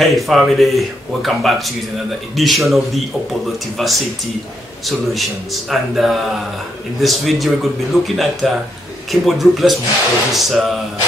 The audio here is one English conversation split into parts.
Hey family, welcome back to another edition of the Opolo Varsity Solutions. And uh, in this video, we're going to be looking at uh, keyboard replacement for this uh,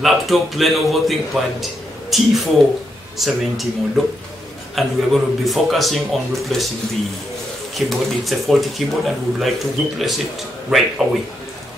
laptop Lenovo ThinkPad T470 model. And we're going to be focusing on replacing the keyboard. It's a faulty keyboard and we'd like to replace it right away.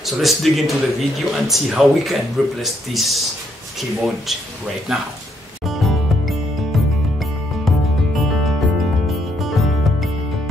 So let's dig into the video and see how we can replace this keyboard right now.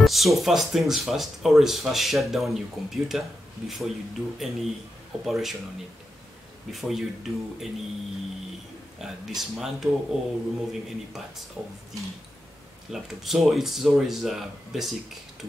So first things first, always first shut down your computer before you do any operation on it. Before you do any uh, dismantle or removing any parts of the laptop. So it's always uh, basic to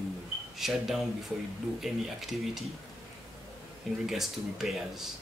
shut down before you do any activity in regards to repairs.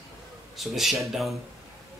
So let's shut down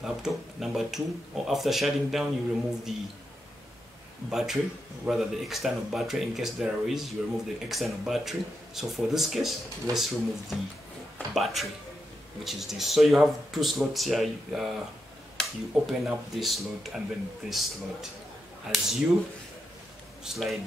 laptop. Number two, or after shutting down, you remove the battery, rather the external battery. In case there is, you remove the external battery. So for this case, let's remove the battery, which is this. So you have two slots here. Uh, you open up this slot and then this slot as you slide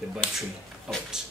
the battery out.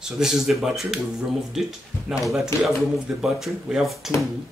So this is the battery. We've removed it. Now that we have removed the battery, we have two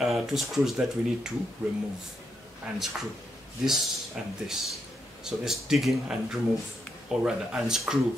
uh, two screws that we need to remove and screw. This and this. So let's dig in and remove, or rather unscrew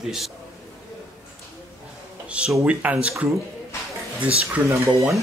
this. So we unscrew this screw number one.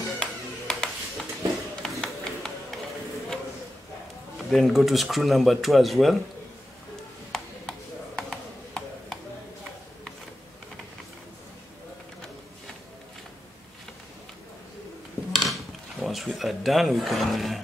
Then go to screw number two as well. Once we are done, we can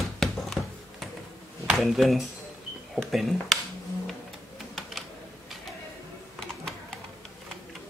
we can then open.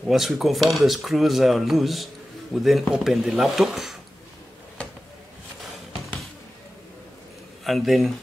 Once we confirm the screws are loose, we then open the laptop and then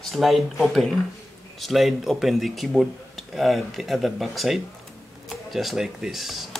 slide open, slide open the keyboard, uh, the other back side, just like this.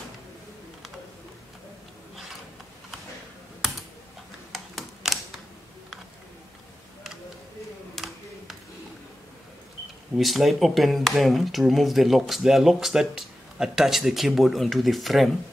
We slide open them to remove the locks. There are locks that attach the keyboard onto the frame.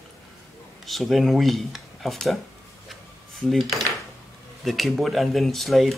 So then we, after, flip the keyboard and then slide,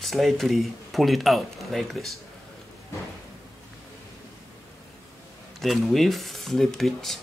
slightly pull it out like this. Then we flip it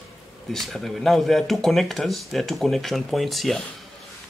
this other way. Now there are two connectors, there are two connection points here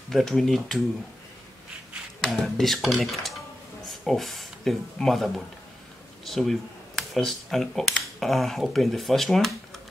that we need to uh, disconnect off the motherboard. So we first and uh, open the first one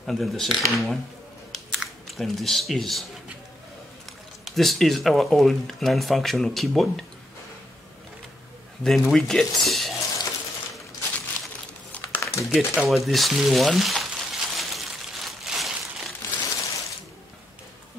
and then the second one. Then this is this is our old non-functional keyboard. Then we get we get our this new one.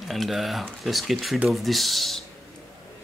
And uh, let's get rid of this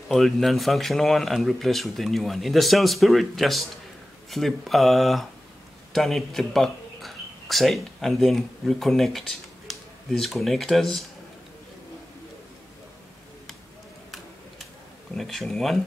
old non-functional one and replace with the new one. In the same spirit, just flip uh, turn it the back side and then reconnect these connectors. Connection 1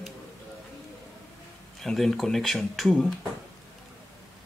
and then connection 2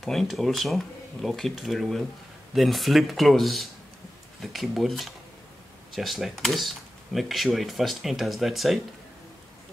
point also lock it very well. Then flip close the keyboard just like this. Make sure it first enters that side.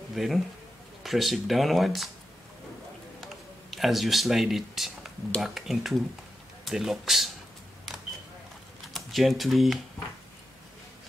Then press it downwards as you slide it back into the locks. Gently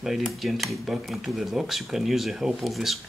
slide it gently back into the locks you can use the help of this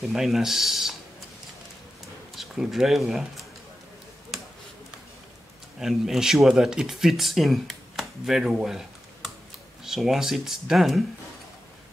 the minus screwdriver and ensure that it fits in very well. So once it's done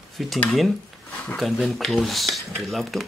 fitting in you can then close the laptop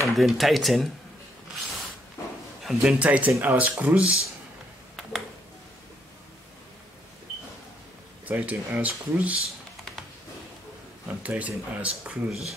and then tighten and then tighten our screws. Tighten our screws and tighten our screws.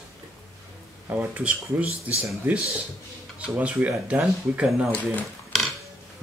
Our two screws this and this. So once we are done we can now then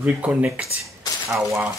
reconnect our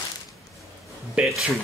battery.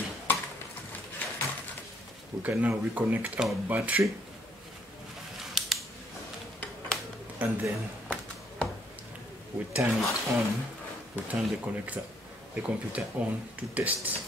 We can now reconnect our battery. And then we turn it on, we turn the connector, the computer on to test.